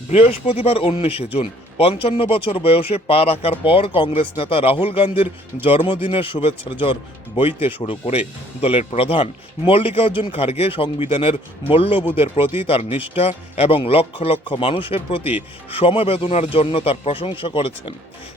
বৃহস্পতিবার উনিশে জুন পঞ্চান্ন বছর বয়সে পা রাখার পর কংগ্রেস নেতা রাহুল গান্ধীর জন্মদিনের শুভেচ্ছার জ্বর বইতে শুরু করে দলের প্রধান মল্লিকার্জুন খার্গে সংবিধানের মূল্যবোধের প্রতি তার নিষ্ঠা এবং লক্ষ লক্ষ মানুষের প্রতি সমবেদনার জন্য তার প্রশংসা করেছেন।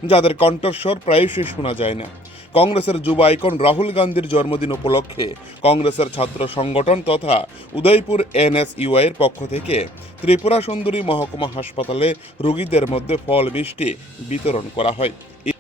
যাদের কণ্ঠস্বর প্রায়শই শোনা যায় না। কংগ্রেসের যুব আইকন রাহুল গান্ধীর জন্মদিন উপলক্ষে কংগ্রেসের ছাত্র সংগঠন তথা উদয়পুর এনএসইউআই এর পক্ষ থেকে ত্রিপুরা সুন্দরী মহকুমা হাসপাতালে রোগীদের মধ্যে ফল মিষ্টি বিতরণ করা হয়।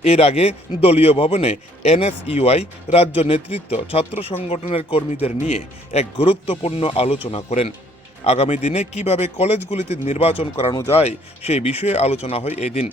এর আগে দলীয় ভবনে এনএসইউআই রাজ্য নেতৃত্ব ছাত্র সংগঠনের কর্মীদের নিয়ে এক গুরুত্বপূর্ণ আলোচনা করেন। আগামী দিনে কীভাবে কলেজগুলিতে নির্বাচন করানো যায় সেই বিষয়ে আলোচনা হয় এদিন।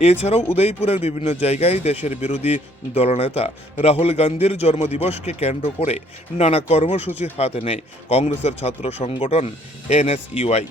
এছাড়াও উদয়পুরের বিভিন্ন জায়গায় দেশের বিরোধী দলনেতা রাহুল গান্ধীর জন্মদিবসকে কেন্দ্র করে নানা কর্মসূচি হাতে নেয় কংগ্রেসের ছাত্র সংগঠন এনএসইউআই।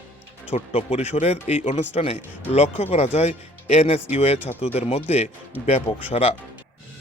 ছোট্ট পরিসরের এই অনুষ্ঠানে লক্ষ্য করা যায় এনএসইউআই ছাত্রদের মধ্যে ব্যাপক সারা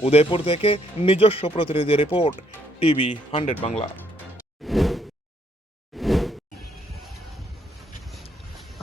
উদয়পুর থেকে নিজস্ব প্রতিনিধি রিপোর্ট, টিভি হান্ড্রেড বাংলা।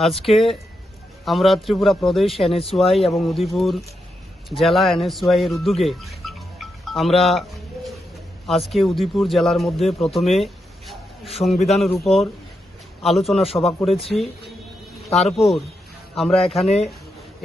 আজকে আমরা ত্রিপুরা প্রদেশ এনএসওয়াই এবং উদয়পুর জেলা এনএসওয়াই এর উদ্যোগে আমরা আজকে উদয়পুর জেলার মধ্যে প্রথমে সংবিধানের উপর আলোচনা সভা করেছি। তারপর আমরা এখানে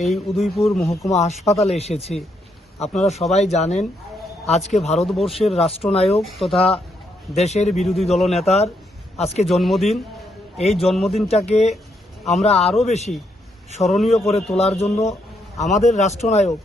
এই উদয়পুর মহকুমা হাসপাতালে এসেছি। আপনারা সবাই জানেন, আজকে ভারতবর্ষের রাষ্ট্রনায়ক তথা দেশের বিরোধী দলনেতার আজকে জন্মদিন। এই জন্মদিনটাকে আমরা আরও বেশি স্মরণীয় করে তোলার জন্য আমাদের রাষ্ট্রনায়ক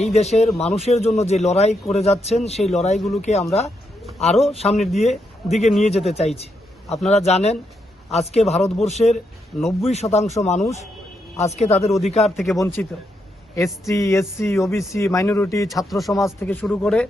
এই দেশের মানুষের জন্য যে লড়াই করে যাচ্ছেন, সেই লড়াইগুলোকে আমরা আরও সামনের দিয়ে দিকে নিয়ে যেতে চাইছি। আপনারা জানেন, আজকে ভারতবর্ষের নব্বই শতাংশ মানুষ আজকে তাদের অধিকার থেকে বঞ্চিত। এসটি এসসি ওবিসি মাইনরিটি ছাত্র সমাজ থেকে শুরু করে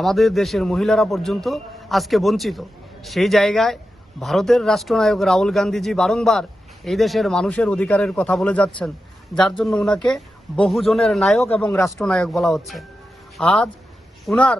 আমাদের দেশের মহিলারা পর্যন্ত আজকে বঞ্চিত। সেই জায়গায় ভারতের রাষ্ট্রনায়ক রাহুল গান্ধীজি বারংবার এই দেশের মানুষের অধিকারের কথা বলে যাচ্ছেন, যার জন্য ওনাকে বহুজনের নায়ক এবং রাষ্ট্রনায়ক বলা হচ্ছে। আজ ওনার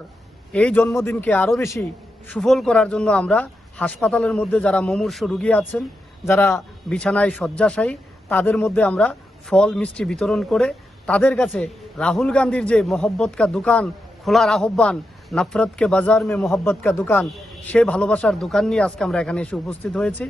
এই জন্মদিনকে আরও বেশি সুফল করার জন্য আমরা হাসপাতালের মধ্যে যারা মুমূর্ষ রুগী আছেন যারা বিছানায় শয্যাশায়ী, তাদের মধ্যে আমরা ফল মিষ্টি বিতরণ করে তাদের কাছে রাহুল গান্ধীর যে মোহব্বত কা দোকান খোলার আহ্বান, নফরত কে বাজার মে মোহব্বত কা দোকান, সে ভালোবাসার দোকান নিয়ে আজকে আমরা এখানে এসে উপস্থিত হয়েছি।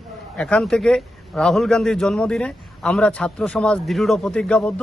এখান থেকে রাহুল গান্ধীর জন্মদিনে আমরা ছাত্র সমাজ দৃঢ় প্রতিজ্ঞাবদ্ধ।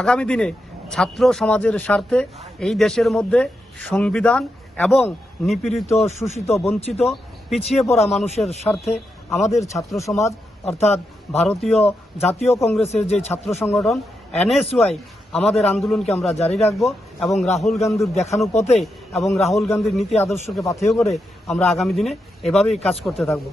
আগামী দিনে ছাত্র সমাজের স্বার্থে এই দেশের মধ্যে সংবিধান এবং নিপীড়িত, শোষিত, বঞ্চিত, পিছিয়ে পড়া মানুষের স্বার্থে আমাদের ছাত্র সমাজ অর্থাৎ ভারতীয় জাতীয় কংগ্রেসের যে ছাত্র সংগঠন, এনএসওয়াই, আমাদের আন্দোলনকে আমরা জারি রাখব এবং রাহুল গান্ধীর দেখানো পথে এবং রাহুল গান্ধীর নীতি আদর্শকে পাথেয় করে আমরা আগামী দিনে এভাবেই কাজ করতে থাকব।